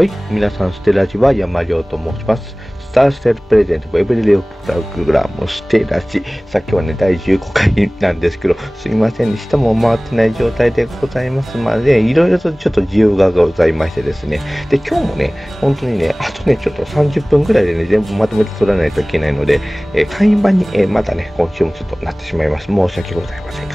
はい。皆さん、ステラジは山亮と申します。スターステルプレゼントウェブレディオプログラムステラジ。さっきはね、第15回なんですけど、すいませんでした。も回ってない状態でございますまで、いろいろとちょっと自由がございましてですね。で、今日もね、本当にね、あとね、ちょっと30分ぐらいでね、全部まとめて取らないといけないので、えー会員版に、えーまたね、今週もちょっとなってしまいます。申し訳ございませんが、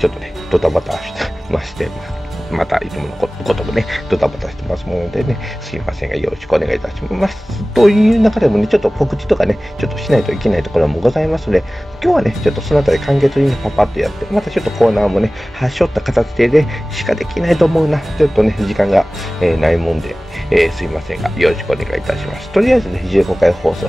ちょっとね、ドタバタしてまして、ままたいつものこともね、ドタバタしてますものでね、すいませんがよろしくお願いいたします。という中でもね、ちょっと告知とかね、ちょっとしないといけないところもございますので、今日はね、ちょっとそのあたり簡潔にパパッとやって、またちょっとコーナーもね、はしょった形でしかできないと思うな、ちょっとね、時間が、えーないもんで、えーすいませんが、よろしくお願いいたします。とりあえずね、15回放送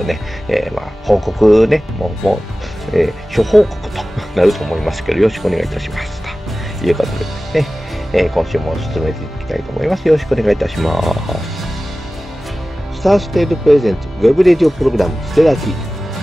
ね、えーまあ、報告ね、もう、もう、えー諸報告となると思いますけど、よろしくお願いいたします。ということでね、えー今週も進めていきたいと思います。よろしくお願いいたします。 StarsTail Presents Web Radio Program ステらじ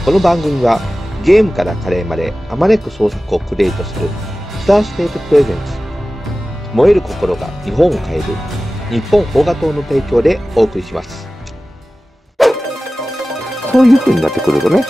この番組はゲームからカレーまであまねく創作をクリエイトする StarsTail Presents 燃える心が日本を変える日本放課党の提供でお送りします。こういう風になってくるとね、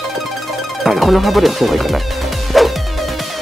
あのこの幅ではそうはいかない。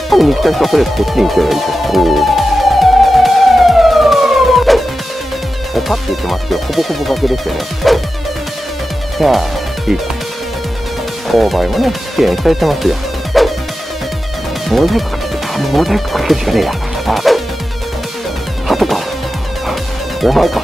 多分、肉体とそれこっちに行けばいいと。パッて言ってますけど、ほぼほぼ崖ですよね。いやー、いい。勾配もね、綺麗にされてますよ。モザイクかけて、あモザイクかけるしかねえや。あ、鳩か。お前か。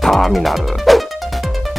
ターミナル。はい、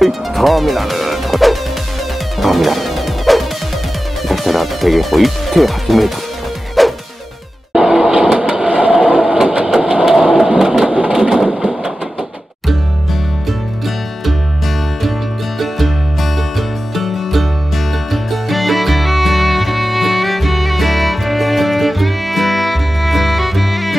ターミナル。これターミナル。そしたら制限歩1.8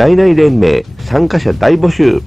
メートル。内々連盟参加者大募集。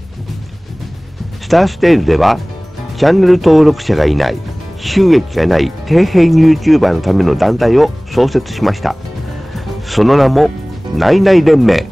スターステールではチャンネル登録者がいない収益がない底辺 YouTuber のための団体を創設しました。その名も内々連盟。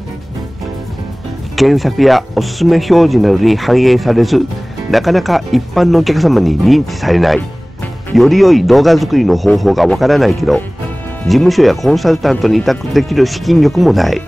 検索やおすすめ表示などに反映されずなかなか一般のお客様に認知されない。より良い動画作りの方法がわからないけど事務所やコンサルタントに委託できる資金力もない。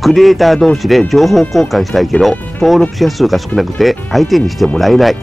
クリエイター同士で情報交換したいけど登録者数が少なくて相手にしてもらえない。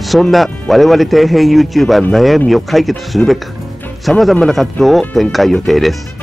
そんな我々底辺 YouTuber の悩みを解決するべく様々な活動を展開予定です。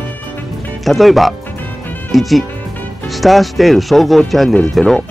例えば1スターステール総合チャンネルでの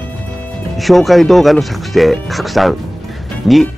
紹介動画の作成拡散。2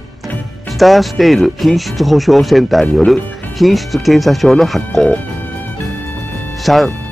スターステール品質保証センターによる品質検査証の発行。3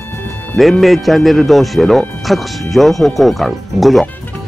連盟チャンネル同士での各種情報交換互助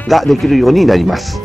ができるようになります。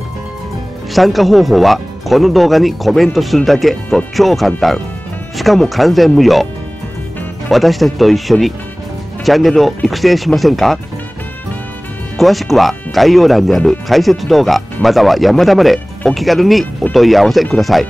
参加方法はこの動画にコメントするだけと超簡単。しかも完全無料。私たちと一緒にチャンネルを育成しませんか？詳しくは概要欄にある解説動画または山田までお気軽にお問い合わせください。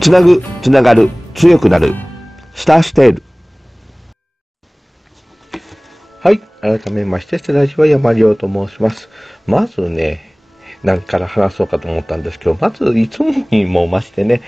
つなぐつながる強くなる。スターステール。はい。改めまして、ステラジは山亮と申します。まずね、何から話そうかと思ったんですけど、まず、いつもにも増してね、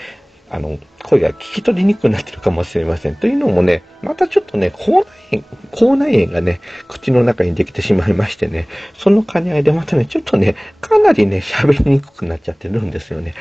あの、声が聞き取りにくくなってるかもしれません。というのもね、またちょっとね、口内炎、口内炎がね、口の中にできてしまいましてね、その兼ね合いでまたね、ちょっとね、かなりね、喋りにくくなっちゃってるんですよね。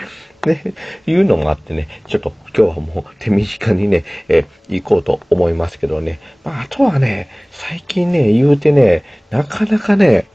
ね、いうのもあってね、ちょっと今日はもう手短にね、え行こうと思いますけどね。まあ、あとはね、最近ね、言うてね、なかなかね、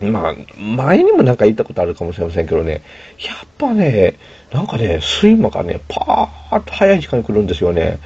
まあ、前にもなんか言ったことあるかもしれませんけどね、やっぱね、なんかね、睡魔がね、パーッと早い時間に来るんですよね。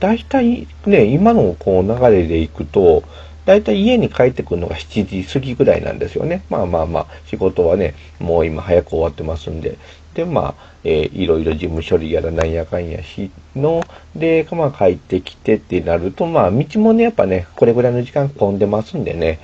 だいたいね、今のこう流れでいくと、だいたい家に帰ってくるのが7時過ぎぐらいなんですよね。まあまあまあ、仕事はね、もう今早く終わってますんで。で、まあ、えーいろいろ事務処理やらなんやかんやしの、で、まあ帰ってきてってなると、まあ道もね、やっぱね、これぐらいの時間混んでますんでね、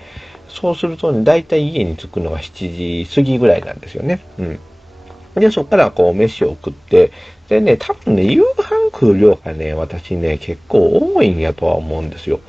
そうするとね、だいたい家に着くのが7時過ぎぐらいなんですよね。うん。で、そっからこう、飯を食って、でね、多分ね、夕飯食う量がね、私ね、結構多いんやとは思うんですよ。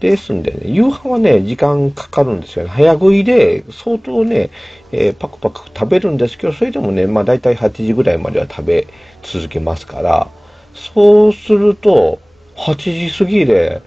ですんでね、夕飯はね、時間かかるんですよね。早食いで、相当ね、えー、パクパク食べるんですけど、それでもね、まあ大体8時ぐらいまでは食べ続けますから、そうすると、8時過ぎで、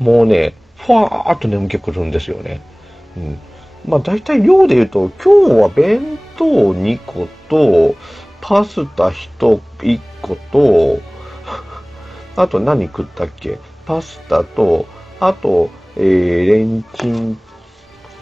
もうね、ふわーっと眠気くるんですよね。うん。まあ大体量で言うと、今日は弁当2個と、パスタ 1, 1個と、あと何食ったっけ？パスタと、あと、えー、レンチン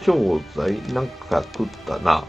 調剤なんか食ったな。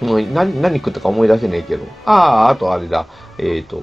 もう何、何食ったか思い出せねえけど。ああ、あとあれだ。えっ、ー、と、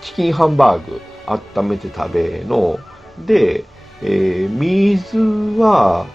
チキンハンバーグ温めて食べの。で、えー、水は、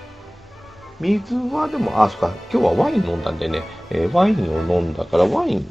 水はでも、あ、そっか、今日はワイン飲んだんでね、えー、ワインを飲んだから、ワイン、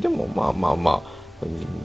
でもまあまあまあ、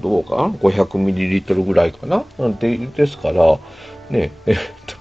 どうかな ?500ml ぐらいかな？でですから、ね、えっと、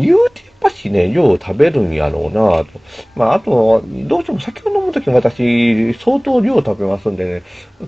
言うてやっぱしね、量を食べるんやろうなと。まあ、あと、どうしても酒を飲むとき私、相当量食べますんでね、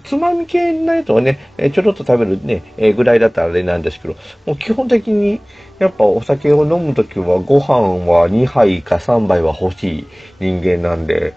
つまみ系のやつをね、ちょろっと食べるね、えぐらいだったらあれなんですけど、もう基本的に、やっぱお酒を飲むときはご飯は2杯か3杯は欲しい人間なんで、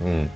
うん。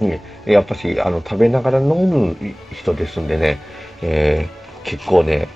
ね、やっぱし、あの、食べながら飲む人ですんでね、えー、結構ね、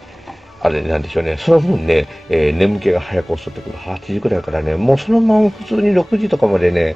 あれなんでしょうね、その分ね、えー、眠気が早く襲ってくる。8時くらいからね、もうそのまま普通に6時とかまでね、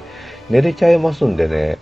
寝れちゃいますんでね、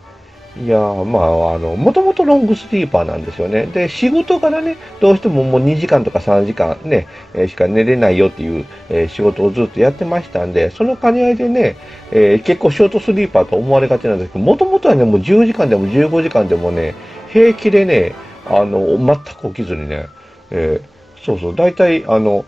いやまあ、あの、もともとロングスリーパーなんですよね。で、仕事からね、どうしてももう2時間とか3時間ね、えー、しか寝れないよっていう、えー、仕事をずっとやってましたんで、その兼ね合いでね、えー、結構ショートスリーパーと思われがちなんですけど、もともとはね、もう10時間でも15時間でもね、平気でね、あの、全く起きずにね、えそうそう、大体、あの、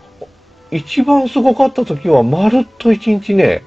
一番すごかった時は、まるっと1日ね、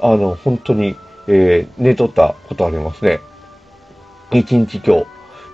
あの、本当に、え寝とったことありますね。1日今日、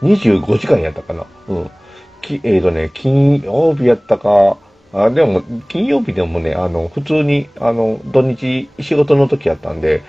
25時間やったかな。うん。きえっ、ー、とね、金曜日やったか、あ、でも、金曜日でもね、あの、普通に、あの、土日仕事の時やったんで、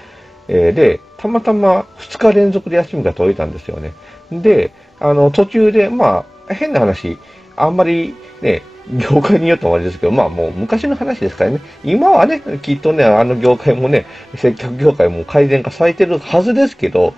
えー、で、たまたま2日連続で休みが取れたんですよね。で、あの、途中で、まあ、変な話、あんまりね、業界によってもあれですけど、まあもう昔の話ですからね、今はね、きっとね、あの業界もね、接客業界も改善化されてるはずですけど、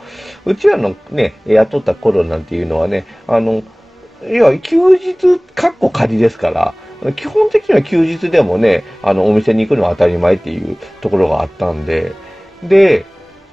うちらのね、雇った頃なんていうのはね、あの、要は休日、かっこ仮ですから、基本的には休日でもね、あの、お店に行くのは当たり前っていうところがあったんで、で、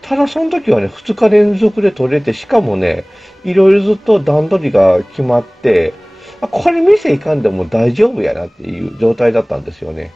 ただその時はね、2日連続で取れて、しかもね、いろいろずっと段取りが決まって、あ、これ店行かんでも大丈夫やなっていう状態だったんですよね。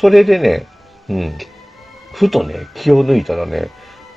それでね、うん、ふとね、気を抜いたらね、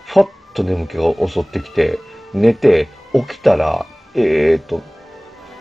ふわっと眠気が襲ってきて、寝て、起きたら、えー、っと、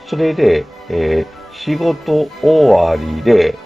それで、えー、仕事終わりで、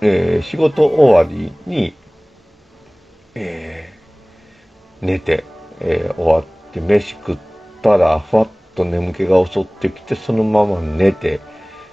えー、仕事終わりに、えー、寝て、えー、終わって飯食ったら、ふわっと眠気が襲ってきて、そのまま寝て、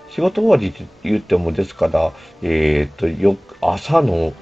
仕事終わりって言ってもですから、えっ、と、よ朝の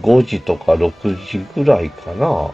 5時とか6時ぐらいかな。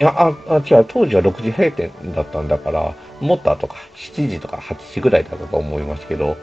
いや、あ、あ違う、当時は6時閉店だったんだから、もっと後か、7時とか8時ぐらいだったと思いますけど、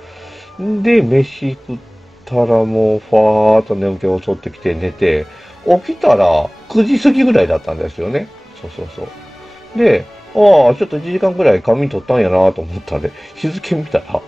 で、飯食ったらもう、ファーっと眠気が襲ってきて寝て、起きたら9時過ぎぐらいだったんですよね。そうそうそう。で、ああ、ちょっと1時間くらい仮眠取ったんやなと思ったんで、日付見たら、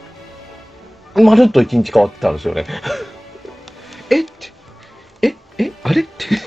まるっと1日変わってたんですよね。えって、え、え、あれって。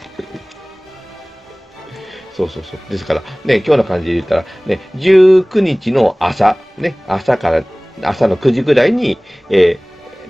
そうそうそう。ですから、ね、今日の感じで言ったら、ね、19日の朝、ね、朝から、朝の9時ぐらいに、え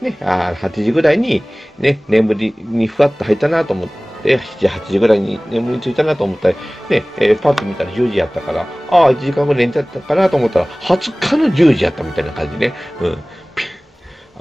ー、ね、あ8時ぐらいに、ね、眠りにふわっと入ったなと思って、で、7時、8時ぐらいに眠りついたなと思ったら、ね、えー、パッと見たら10時やったから、ああ、1時間ぐらい寝てたかなと思ったら、20日の10時やったみたいな感じね。うん。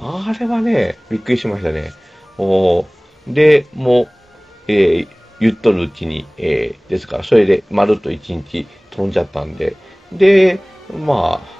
あれはね、びっくりしましたね。おで、もう、えー、言っとるうちに、えー、ですから、それでまるっと1日飛んじゃったんで、で、まあ、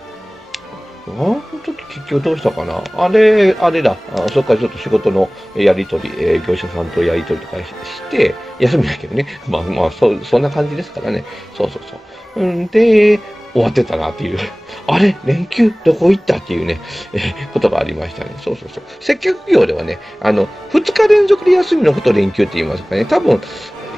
あの時結局どうしたかな？あれ、あれだ。あそっかちょっと仕事のやりとり、えー、業者さんとやりとりとかして、休みだけどね。まあまあ、そ、そんな感じですからね。そうそうそう。うんで、終わってたなっていう。あれ？連休？どこ行ったっていうね、えー、ことがありましたね。そうそうそう。接客業ではね、あの、2日連続で休みのこと連休って言いますかね。多分、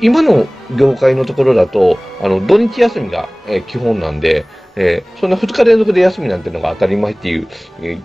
今の業界のところだと、あの、土日休みが、えー、基本なんで、えー、そんな2日連続で休みなんてのが当たり前っていう、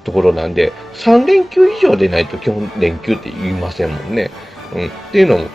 ところなんで、3連休以上でないと基本連休って言いませんもんね。うん。っていうのも、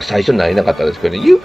最初になれなかったですけどね、郵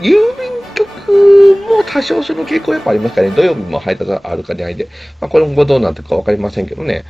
便、郵便局も多少その傾向やっぱありますからね、土曜日も配達あるかないで、まあ、これもどうなってるか分かりませんけどね、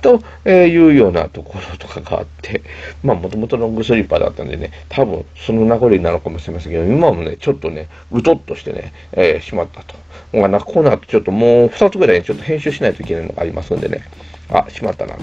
と、いうようなところとかがあって、まあ、もともとロングスリッパーだったんでね、多分その名残なのかもしれませんけど、今もね、ちょっとね、うとっとしてね、えー、しまったと。まあ、この後ちょっともう2つぐらい、ね、ちょっと編集しないといけないのがありますんでね、あ、しまったな、と。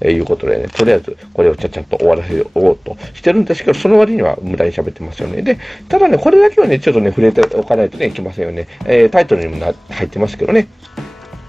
えいうことでね、とりあえずこれをちゃちゃっと終わらせようとしてるんですけど、その割には無駄に喋ってますよね。で、ただね、これだけはね、ちょっとね、触れておかないとね、いけませんよね。えー、タイトルにもな入ってますけどね、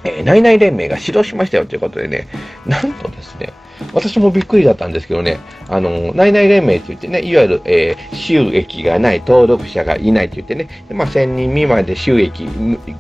えー、内々連盟が指導しましたよということでね、なんとですね、私もびっくりだったんですけどね、あの、内々連盟って言ってね、いわゆる、えー、収益がない、登録者がいないって言ってね、まあ、1000人未満で収益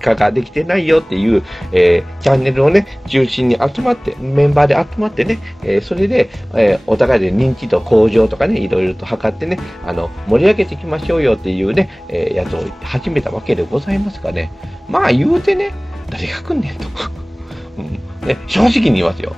化ができてないよっていう、えー、チャンネルをね、中心に集まって、メンバーで集まってね、えー、それで、えお互いで認知度向上とかね、いろいろと測ってね、あの、盛り上げていきましょうよっていうね、えやつを始めたわけでございますがね、まあ言うてね、誰が来んねんと。うんね、正直に言いますよ。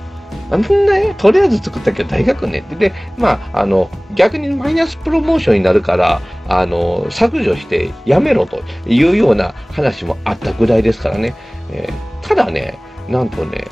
あんなね、とりあえず作ったけど大学ねって。で、まあ、あの、逆にマイナスプロモーションになるから、あの、削除してやめろというような話もあったぐらいですからね。えー、ただね、なんとね、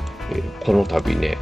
この度ね、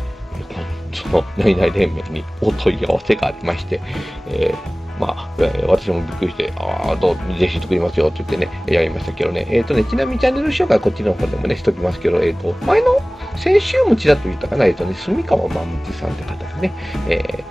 その、何々連盟にお問い合わせがありまして、えーまあ、私もびっくりして、ああ、どう、ぜひ作りますよって言ってね、やりましたけどね。えっ、ー、とね、ちなみにチャンネル紹介はこっちの方でもね、しときますけど、えっ、ー、と、前の、先週もちらっと言ったかな、えっ、とね、住川まむちさんって方がね、え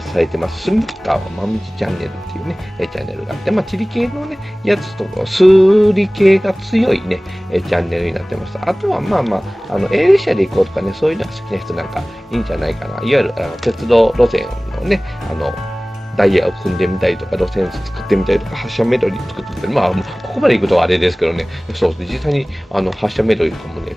されてます。住川まむちチャンネルっていうね、えチャンネルがあって、まあ、地理系のね、やつと、数理系が強いね、えチャンネルになってます。あとは、まあまあ、あの、A 列車で行こうとかね、そういうのが好きな人なんかいいんじゃないかな。いわゆる、あの鉄道路線のね、あの、ダイヤを組んでみたりとか、路線作ってみたりとか、発射メロディー作ってみたり、まあ、ここまで行くとあれですけどね、そうですね、実際にあの発射メロディーとかもね、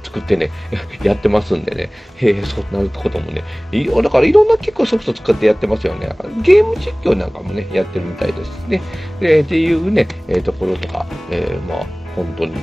作ってね、やってますんでね、へえ、そんなることもね、いだからいろんな結構ソフト使ってやってますよね。ゲーム実況なんかもね、やってるみたいですね。で、っていうね、えー、ところとか、えー、まあ、本当に、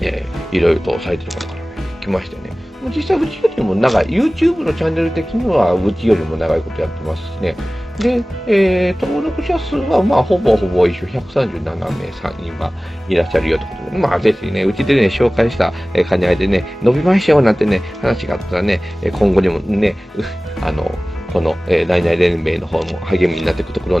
えー、いろいろとサイトとかから、ね、来ましてね。実際、うちよりも長い、YouTube のチャンネル的には、うちよりも長いことやってますしね。で、えー、登録者数は、まあ、ほぼほぼ一緒、137名さん今いらっしゃるよということで、まあ、ぜひね、うちでね、紹介した兼ね合いでね、伸びましたよなんてね、話があったらね、今後にもね、あの、この、えー、内々連盟の方も励みになっていくところ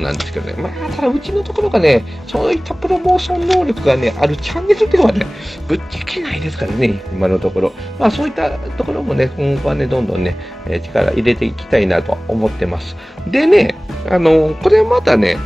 なんですけどね。まあ、ただうちのところがね、そういったプロモーション能力がね、あるチャンネルではね、ぶっちゃけないですからね、今のところ。まあ、そういったところもね、今後はね、どんどんね、え、力入れていきたいなと思ってます。でね、あのこれはまたね、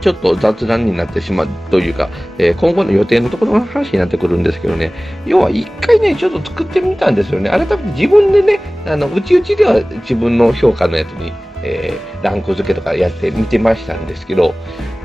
ちょっと雑談になってしまうというか、えー、今後の予定のところの話になってくるんですけどね、要は一回ね、ちょっと作ってみたんですよね。改めて自分でね、あの、うちうちでは自分の評価のやつに、えー、ランク付けとかやってみてましたんですけど、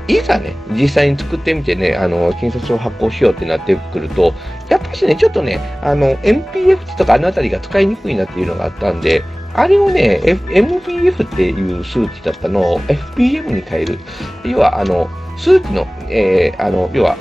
いざね、実際に作ってみてね、あの、診察を発行しようってなってくると、やっぱしね、ちょっとね、あの、NPF 値とかあのあたりが使いにくいなっていうのがあったんで、あれをね、F、MBF っていう数値だったのを FPM に変える。要は、あの、数値の、えー、あの、要は、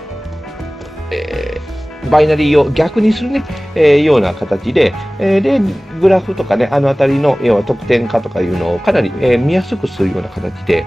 えー、バイナリーを逆にするね、えー、ような形で、えー、で、グラフとかね、あのあたりの、要は得点化とかいうのをかなり、えー、見やすくするような形で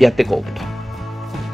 やっていこうと。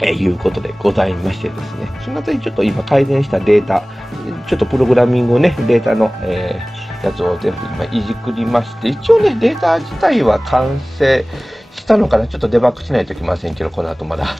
えー、いうことでございましてですね、そのあたりちょっと今改善したデータ、ちょっとプログラミングをね、データの、えーやつを全部今いじくりまして、一応ね、データ自体は完成したのかな。ちょっとデバッグしないといけませんけど、この後まだ。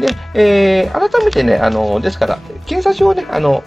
で、えー、改めてね、あの、ですから、検査書をね、あの、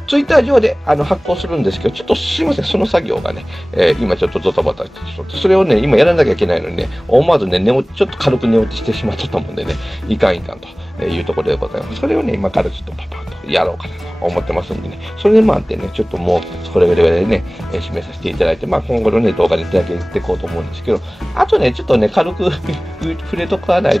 ツイッター上であの発行するんですけど、ちょっとすいません、その作業がね、えー、今ちょっとドタバタして、それをね、今やらなきゃいけないのにね、思わずね、寝落ち、ちょっと軽く寝落ちしてしまったと思うんでね、いかんいかんとえいうところでございます。それをね、今からちょっとパパッとやろうかなと思ってますんでね、それでもあってね、ちょっともう、それぐらいでね、えー、締めさせていただいて、まあ今後のね、動画に手上げていこうと思うんですけど、あとね、ちょっとね、軽く 触れとかない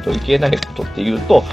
といけないことっていうと、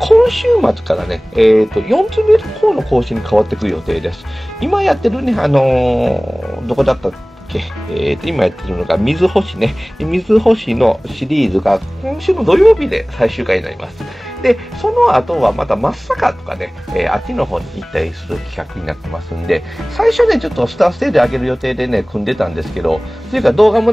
今週末からね、えーと、4つ目の方の更新に変わってくる予定です。今やってるね、あのー、どこだったっけ、えーと、今やってるのが水星ね、水星のシリーズが今週の土曜日で最終回になります。で、その後はまた松阪とかね、えー、あっちの方に行ったりする企画になってますんで、最初ね、ちょっとスターステージ上げる予定でね、組んでたんですけど、というか動画も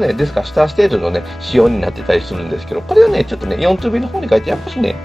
ね、ですからスターステージのね、仕様になってたりするんですけど、これをね、ちょっとね、4つ目の方に書いて、やっぱしね、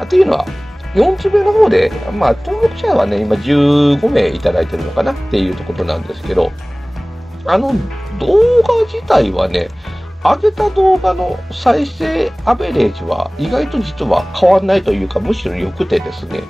あというのは、4つ目の方で、まあ、登録者はね、今15名いただいてるのかなっていうところなんですけど、あの、動画自体はね、上げた動画の再生アベレージは意外と実は変わらないというか、むしろ良くてですね、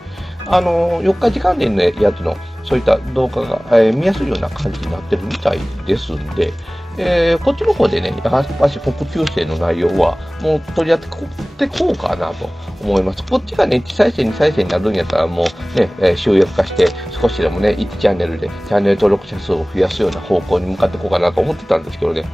あの、4日時間でのやつの、そういった動画が、えー、見やすいような感じになってるみたいですんで、えー、こっちの方でね、やっぱしポップ旧姓の内容は、もう取り合ってこうかなと思います。こっちがね、1再生、2再生になるんやったら、もうね、えー、集約化して、少しでもね、1チャンネルでチャンネル登録者数を増やすような方向に向かっていこうかなと思ってたんですけどね、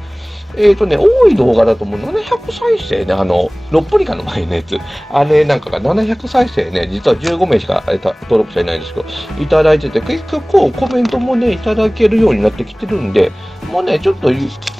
えっ、ー、とね、多い動画だともう700再生ね、あの、ロップリカの前のやつ、あれなんかが700再生ね、実は15名しか登録者いないんですけど、いただいてて、結局コメントもね、いただけるようになってきてるんで、もうね、ちょっと、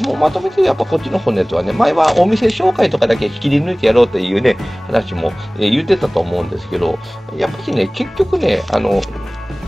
もうまとめてやっぱこっちの方のやつはね、前はお店紹介とかだけ切り抜いてやろうっていうね、話も、え言ってたと思うんですけど、やっぱりね、結局ね、あの、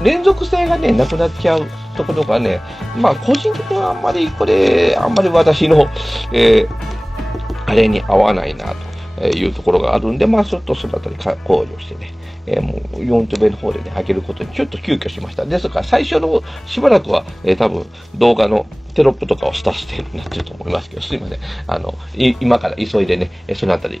連続性がね、なくなっちゃうところがね、まあ、個人的にはあんまりこれ、あんまり私の、えー、あれに合わないなというところがあるんで、まあ、ちょっとそのあたり考慮してね、えー、もう4丁目の方でね、開けることにちょっと急遽しました。ですから、最初のしばらくは、えー、多分動画のテロップとかをスタステになってると思いますけど、すいません。あの、今から急いでね、そのあたり、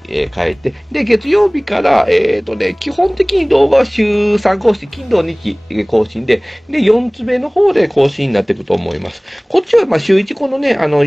えー、変えて、で、月曜日から、えっ、ー、とね、基本的に動画は週3更新、金土日更新で、で、4つ目の方で更新になっていくと思います。こっちは、まあ、週1このね、あの、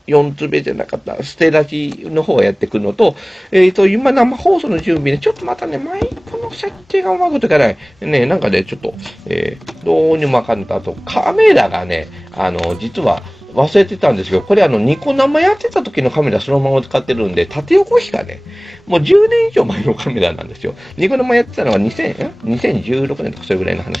4つ目じゃなかった、ステラジの方をやっていくのと、えっ、ー、と、今生放送の準備ね、ちょっとまたね、マイクの設定がうまくいかない。ね、なんかね、ちょっと、えー、どうにもわかんない。あと、カメラがね、あの、実は、忘れてたんですけど、これあの、ニコ生やってた時のカメラそのまま使ってるんで、縦横比がね、もう10年以上前のカメラなんですよ。ニコ生やってたのは2000、2016年とかそれぐらいの話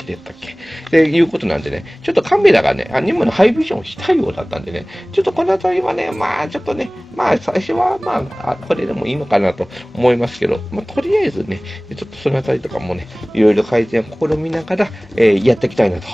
でったっけ？っていうことなんでね、ちょっとカメラがね、アニメのハイビジョンしたようだったんでね、ちょっとこの辺りはね、まあちょっとね、まあ最初はまあ、これでもいいのかなと思いますけど、まあとりあえずね、ちょっとその辺りとかもね、いろいろ改善を試みながら、えー、やっていきたいなと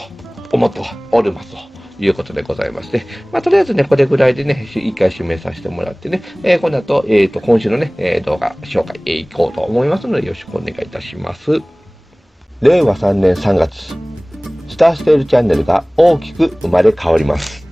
思っておりますと。いうことでございまして、まあ、とりあえずね、これぐらいでね、一回締めさせてもらってね、えー、この後、えっ、ー、と、今週のね、えー、動画紹介、えー、いこうと思いますので、よろしくお願いいたします。令和3年3月、スターステールチャンネルが大きく生まれ変わります。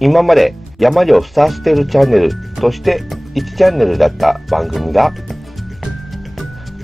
今まで山城スターステールチャンネルとして1チャンネルだった番組が、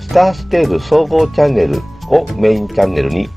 スターステール総合チャンネルをメインチャンネルに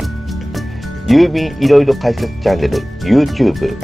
郵便いろいろ解説チャンネル YouTube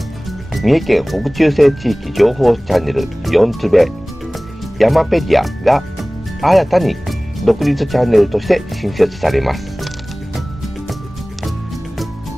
三重県北中西地域情報チャンネル4つべヤマペディアが新たに独立チャンネルとして新設されます。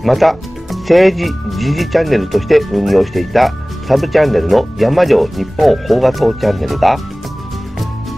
また政治時事チャンネルとして運用していたサブチャンネルの山城日本邦画党チャンネルが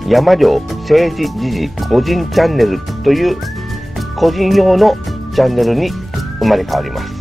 山城政治時事個人チャンネルという個人用のチャンネルに生まれ変わります。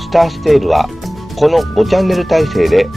スターステールはこの5チャンネル体制で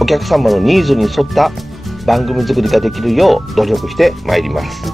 お客様のニーズに沿った番組作りができるよう努力してまいります。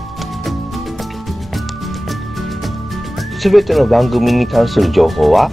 すべての番組に関する情報は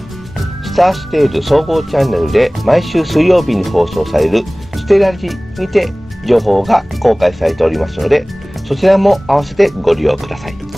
スターステール総合チャンネルで毎週水曜日に放送されるステラジにて情報が公開されておりますのでそちらも合わせてご利用ください。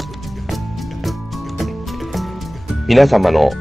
皆様の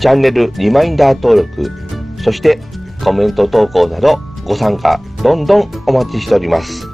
チャンネルリマインダー登録、そしてコメント投稿などご参加どんどんお待ちしております。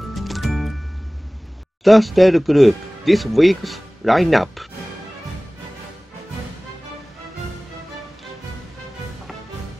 The Style Group This Week's Lineup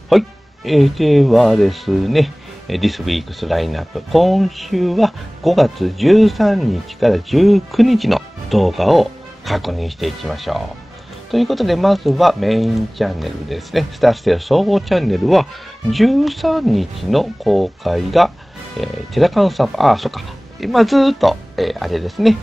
はい、えー、ではですね、This Week's Lineup 今週は5月13日から19日の動画を確認していきましょう。ということで、まずはメインチャンネルですね。スターステル総合チャンネルは、13日の公開が、えー、テラカンさん、あ、そっか、今ずーっと、えーあれですね、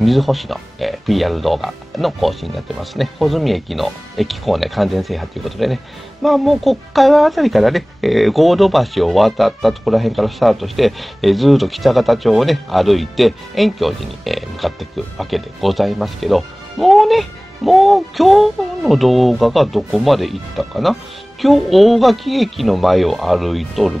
水星の、えー PR 動画の更新になってますね。穂積駅の駅構内完全制覇ということでね。まあもうこっからあたりからね、えー合同橋を渡ったところら辺からスタートして、えーずっと北方町をね、歩いて、遠京寺に、えー向かっていくわけでございますけど、もうね、もう今日の動画がどこまで行ったかな？今日大垣駅の前を歩いとる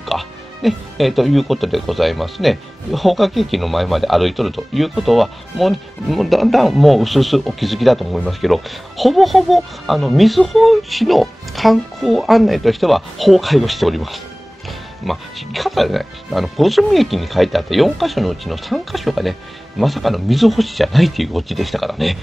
か。ね、えーということでございますね。大垣駅の前まで歩いとるということは、もうね、もうだんだんもう薄々お気づきだと思いますけど、ほぼほぼ、あの、水穂市の観光案内としては崩壊をしております。まあ、かつね、あの、穂積駅に書いてあった4箇所のうちの3箇所がね、まさかの水干しじゃないというオチでしたからね。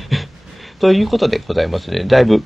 ということでございますね。だいぶ、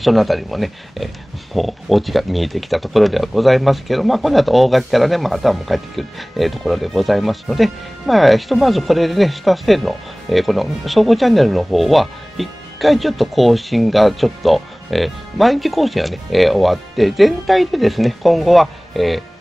そのあたりもね、えーもう、お家が見えてきたところではございますけど、まあ、この後大垣からね、まあ、あとはも帰ってくる、えーところでございますので、まあ、ひとまずこれでね、スターステールの、えーこの総合チャンネルの方は、一回ちょっと更新がちょっと、えー毎日更新はね、え終わって、全体でですね、今後は、えー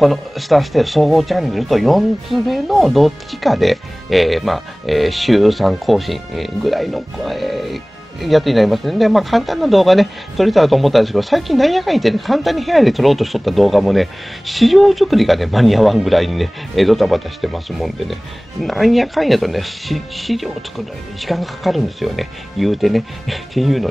このスターステー総合チャンネルと4つ目のどっちかで、えーまあ、えー週3更新ぐらいの、えーやつになりますね。で、まあ、簡単な動画ね、撮れたらと思ったんですけど、最近なんやかんやってね、簡単に部屋で撮ろうとしとった動画もね、資料作りがね、間に合わんぐらいにね、えードタバタしてますもんでね、なんやかんやとね、し資料作るのに、時間がかかるんですよね、言うてね。っていうの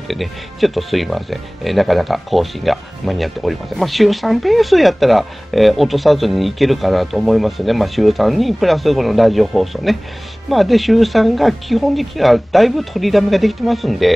でね、ちょっとすいません。えなかなか更新が間に合っておりません。まあ、週3ペースやったら、えー落とさずにいけるかなと思いますね。まあ、週3にプラスこのラジオ放送ね。まあ、で、週3が基本的にはだいぶ取りだめができてますんで、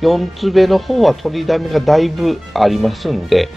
4つ目の方は取りだめがだいぶありますんで、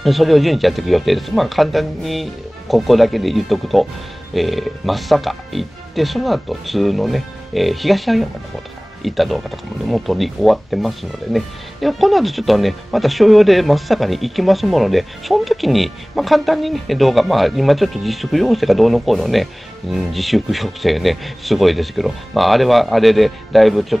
それを順次やっていく予定です。まあ、簡単にここだけで言っとくと、えー、真っ坂行って、その後、通のね、えー東青山の方とか行った動画とかもね、もう撮り終わってますのでね。で、この後ちょっとね、また所要で真っ坂に行きますもので、その時に、まあ、簡単にね、動画、まあ、今ちょっと自粛要請がどうのこうのね、うん、自粛要請ね、すごいですけど、まあ、あれはあれで、だいぶちょっ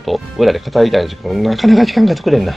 と裏で語りたいんですけど、なかなか時間が作れんな。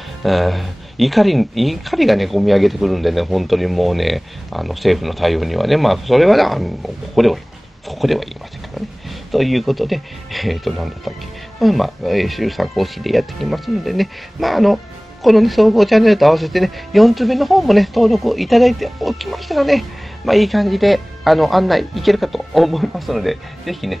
うん怒り、怒りがね、込み上げてくるんでね、本当にもうね、あの、政府の対応にはね、まあ、それはね、ここでは、ここでは言いませんからね。ということで、えっ、と、なんだったっけ。まあ、まあ、えー週3更新でやってきますのでね、まあ、あの、このね、総合チャンネルと合わせてね、4つ目の方もね、登録をいただいておきましたらね、まあ、いい感じで、あの、案内いけるかと思いますので、ぜひね、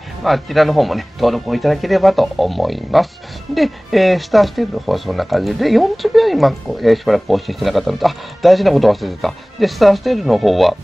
まあ、あちらの方もね、登録をいただければと思います。で、えースターステールの方はそんな感じで、4つ目は今、こうえーしばらく更新してなかったのと、あ、大事なこと忘れてた。で、スターステールの方は、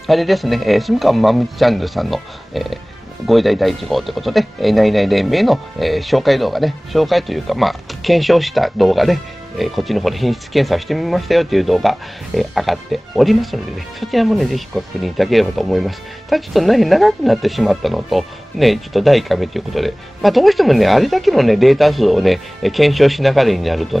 あれですね、えー、住川まみちチャンネルさんの、えーご依頼第1号ということで、えー、内々連盟の、えー紹介動画ね、紹介というか、まあ、検証した動画で、えこっちの方で品質検査をしてみましたよという動画、え上がっておりますのでね、そちらもね、ぜひご確認いただければと思います。ただちょっとね、長くなってしまったのと、ね、ちょっと第1回目ということで、まあ、どうしてもね、あれだけのね、データ数をね、検証しながらになると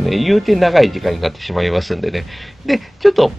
ね、言うて長い時間になってしまいますんでね、で、ちょっと、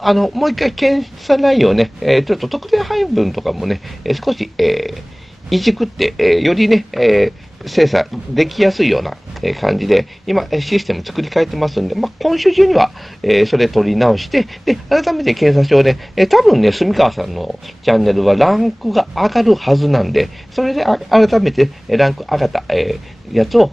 あの、もう一回検査内容ね、えーちょっと特定配分とかもね、少し、えーいじくって、えーよりね、えー精査できやすいような、感じで、今、システム作り変えてますんで、まあ、今週中には、えーそれ取り直して、で、改めて検査証で、えー多分ね、住川さんのチャンネルはランクが上がるはずなんで、それで改めてランク上がった、えーやつを、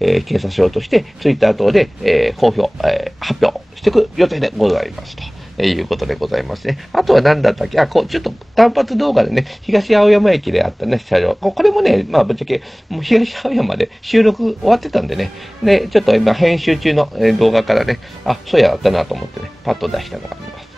えー検査証として、ツイッター等で、えー公表、えー発表していく予定でございますと。えいうことでございますね。あとは何だったっけ？あ、こう、ちょっと単発動画でね、東青山駅であったね、車両。これもね、まあ、ぶっちゃけ、もう東青山で収録終わってたんでね、で、ちょっと今、編集中の動画からね、あ、そうやったなと思ってね、パッと出したのがあります。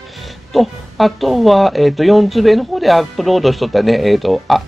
と、あとは、えっ、と、4つ目の方でアップロードしとったね、えっ、と、あ、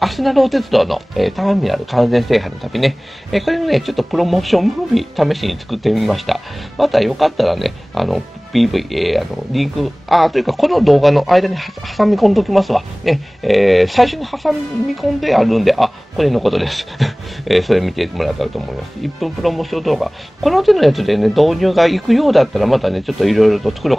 あすなろう鉄道の、えターミナル完全制覇の旅ね、えこれのね、ちょっとプロモーションムービー試しに作ってみました。またよかったらね、あの、PV、えーあの、リンク、あというか、この動画の間に挟み込んでおきますわ。ね、えー最初に挟み込んであるんで、あ、これのことです。えーそれ見てもらったらと思います。1分プロモーション動画。この手のやつでね、導入が行くようだったら、またね、ちょっといろいろと作ろう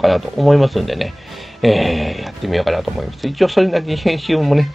かなと思いますんでね、えーやってみようかなと思います。一応それなりに編集もね、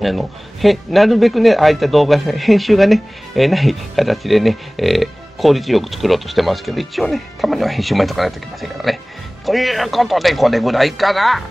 あの、へ、なるべくね、ああいった動画、編集がね、えーない形でね、えー効率よく作ろうとしてますけど、一応ね、たまには編集前とかないといけませんからね。ということで、これぐらいかな。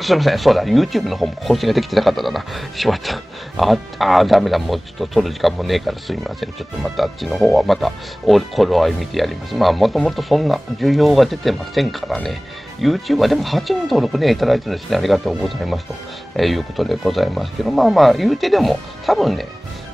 すみません、そうだ、YouTube の方も更新ができてなかっただな。しまった。あ、あ、ダメだ、もうちょっと撮る時間もねえからすみません。ちょっとまたあっちの方はまた、お頃合い見てやります。まあ、もともとそんな需要が出てませんからね。YouTube はでも8人登録ね、いただいてるんですね。ありがとうございます。と、え、いうことでございますけど、まあまあ、言うてでも、多分ね、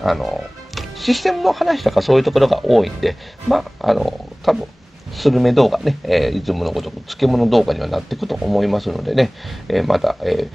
あの、システムの話とかそういうところが多いんで、まあ、あの、多分スルメ動画ね、えー、いつものごとく漬物動画にはなっていくと思いますのでね、えー、また、え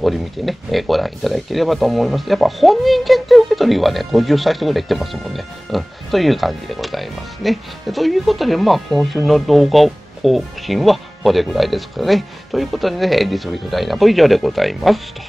ー、折見てね、えー、ご覧いただければと思います。やっぱ本人限定受け取りはね、50歳ぐらい言ってますもんね。うん。という感じでございますね。ということで、まあ、今週の動画更新はこれぐらいですからね。ということでね、 This Week Lineup 以上でございますと。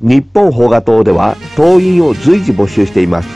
日本邦画党では党員を随時募集しています。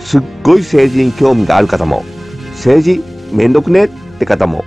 すっごい政治に興味がある方も、政治めんどくねって方も、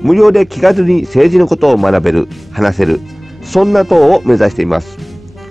無料で気軽に政治のことを学べる、話せる、そんな党を目指しています。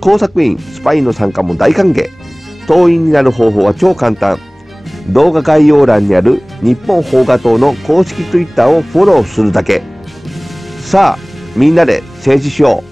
工作員、スパイの参加も大歓迎。党員になる方法は超簡単。動画概要欄にある日本邦画党の公式 Twitter をフォローするだけ。さあ、みんなで政治しよ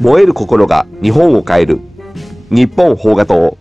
う。燃える心が日本を変える。日本邦画党。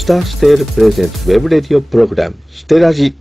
StarsTail Presents Web Radio Program、ステらじ。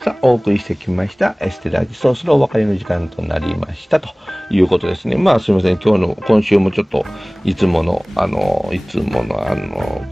さあ、お送りしてきました、えステらじ。そろそろお別れの時間となりましたということですね。まあ、すみません。今日の、今週もちょっと、いつもの、あの、いつもの、あの、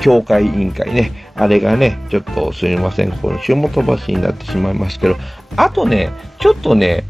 協会委員会ね、あれがね、ちょっとすみません。今週も飛ばしになってしまいますけど、あとね、ちょっとね、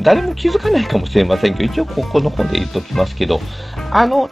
誰も気づかないかもしれませんけど、一応ここの方で言っときますけど、あの、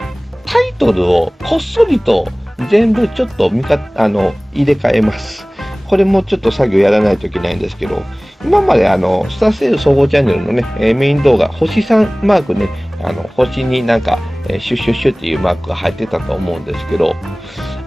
タイトルをこっそりと全部ちょっと見かあの入れ替えます。これもちょっと作業やらないといけないんですけど、今まであの、スターセール総合チャンネルのね、えメイン動画、星3マークね、あの、星になんか、えーシュッシュッシュっていうマークが入ってたと思うんですけど、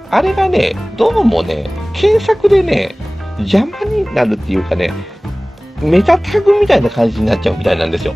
あれがね、どうもね、検索でね、邪魔になるっていうかね、メタタグみたいな感じになっちゃうみたいなんですよ。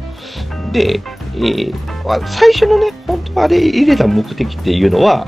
で、えー最初のね、本当あれ入れた目的っていうのは、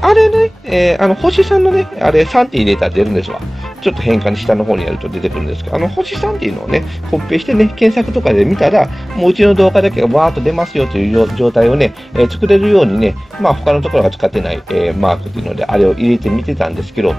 あれね、えーあの、星さんのね、あれ3って入れたら出るんですわ。ちょっと変化に下の方にやると出てくるんですけど、あの、星さんっていうのをね、コピペしてね、検索とかで見たら、もううちの動画だけがわーっと出ますよという状態をね、えー作れるようにね、まあ他のところが使ってない、えーマークっていうので、あれを入れてみてたんですけど、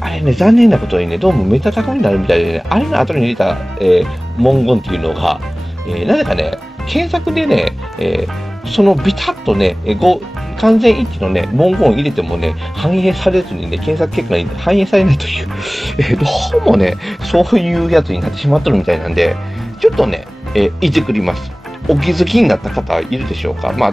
あれね、残念なことにね、どうもメタタグになるみたいでね、あれの後に入れた、えー文言っていうのが、えーなぜかね、検索でね、えーそのビタッとね、ご完全一致のね、文言を入れてもね、反映されずにね、検索結果に反映されないという、えーどうもね、そういうやつになってしまってるみたいなんで、ちょっとね、えーいじくります。お気づきになった方いるでしょうか？まあ、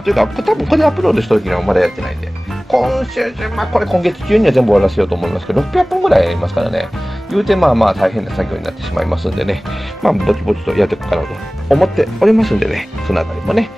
というか、多分これアップロードした時にはまだやってないんで、今週中、まあこれ今月中には全部終わらせようと思いますけど、600本ぐらいやりますからね、言うてまあまあ大変な作業になってしまいますんでね、まあぼちぼちとやっていこうかなと思っておりますんでね、そのあたりもね、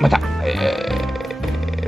また、えー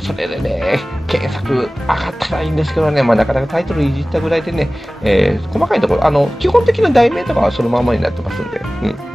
それでね、検索上がったらいいんですけどね、まあ、なかなかタイトルいじったぐらいでね、えー細かいところ、あの、基本的な題名とかはそのままになってますんで、うん。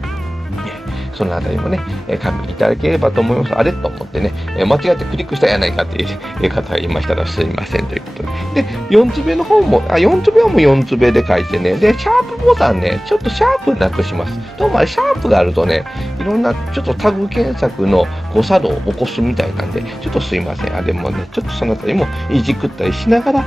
そのあたりもね、え加味いただければと思います。あれと思ってね、え間違ってクリックしたやないかっていう方がいましたらすいませんということで。で、4つ目の方も、あ、4つ目はもう4つ目で書いてね、で、シャープボタンね、ちょっとシャープなくします。どうもあれ、シャープがあるとね、いろんなちょっとタグ検索の誤作動を起こすみたいなんで、ちょっとすいません。あれもね、ちょっとそのあたりもいじくったりしながら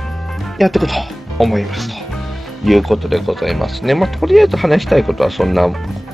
やっていくと思いますと。いうことでございますね。まあ、とりあえず話したいことはそんな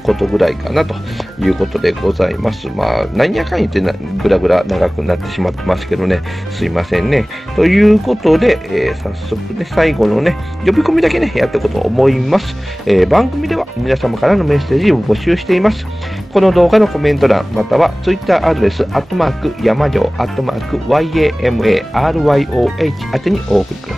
ことぐらいかなということでございます。まあ、何やかん言ってなぐらぐら長くなってしまってますけどね、すいませんね。ということで、えー早速ね、最後のね、呼び込みだけね、やっていこうと思います。えー番組では皆様からのメッセージを募集しています。この動画のコメント欄、または Twitter アドレス、アットマーク、山城、アットマーク、YAMARYOH 宛てにお送りくだ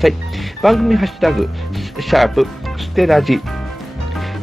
さい。番組ハッシュタグ、シャープ、ステラジ。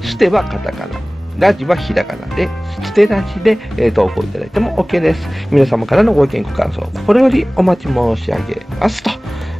ステはカタカナ。ラジはひらがなで、捨てラジで、えー投稿いただいても OK です。皆様からのご意見、ご感想、心よりお待ち申し上げます。と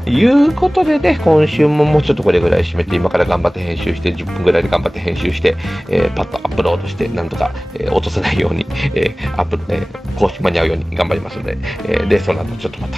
いうことでね、今週ももうちょっとこれぐらい締めて、今から頑張って編集して、10分ぐらいで頑張って編集して、えー、パッとアップロードして、なんとか、えー、落とせないように、えー、アップ、えー、更新間に合うように頑張りますので、えー、で、その後ちょっとまた、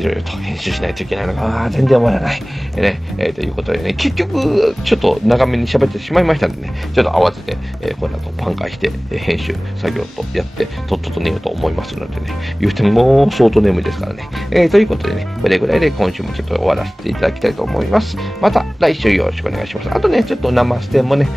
いろいろと編集しないといけないのが、あ全然終わらない。えー、ね、えー、ということでね、結局、ちょっと長めに喋ってしまいましたんでね、ちょっと慌てて、えー、この後挽回して、えー、編集作業とやって、とっとと寝ようと思いますのでね、言うても相当眠いですからね。えー、ということでね、これぐらいで今週もちょっと終わらせていただきたいと思います。また来週よろしくお願いします。あとね、ちょっと生ステもね、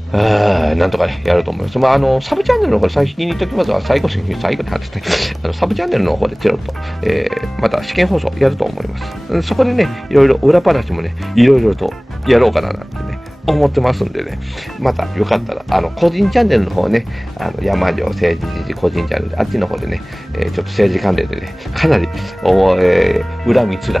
あなんとかね、やると思います。まあ、あの、サブチャンネルの方で最初に言っときますが、最後、最後に話してあの、サブチャンネルの方でちょろっと、えー、また試験放送やると思います。そこでね、いろいろ裏話もね、いろいろとやろうかななんてね、思ってますんでね、またよかったら、あの、個人チャンネルの方ね、あの、山城政治時事個人チャンネル、あっちの方でね、えー、ちょっと政治関連でね、かなり、おえー、恨みつら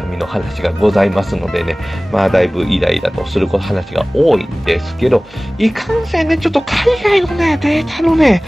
みの話がございますのでね、まあ、だいぶイライラとする話が多いんですけど、いかんせんね、ちょっと海外のね、データのね、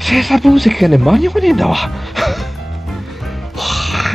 精査分析がね、間に合わねえんだわ。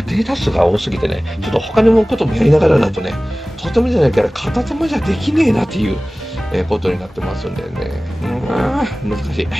データ数が多すぎてね、ちょっと他のこともやりながらだとね、とてもじゃないから片手間じゃできねえなっていう、えー、ことになってますんでね、うん、難しい。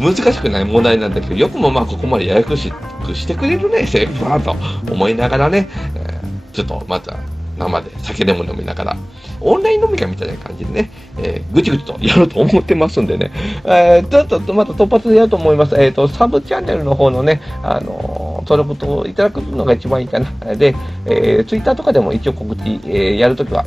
難しくない問題なんだけど、よくもまあここまでややこしくしてくれるね、政府はと思いながらね、えー、ちょっとまた。生で酒でも飲みながら、オンライン飲み会みたいな感じでね、えー、ぐちぐちとやろうと思ってますんでね、えー、ちょっとまた突発でやると思います。え、ー、と、サブチャンネルの方のね、あのー、登録といただくのが一番いいかな。で、えー、ツイッターとかでも一応告知、えー、やるときは、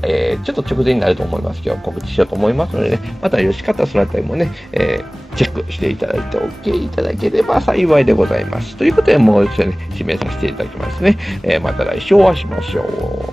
えー、ちょっと直前になると思いますけど、告知しようと思いますのでね、またよしかったそのあたりもね、えー、チェックしていただいて OK いただければ幸いでございます。ということで、もう一度ね、指名させていただきますね。えー、また来週お会いしましょ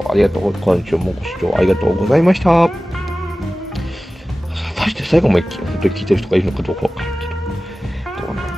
う。ありがとう、今週もご視聴ありがとうございました。果たして最後まで本当に聞いてる人がいるのかどうかわからな。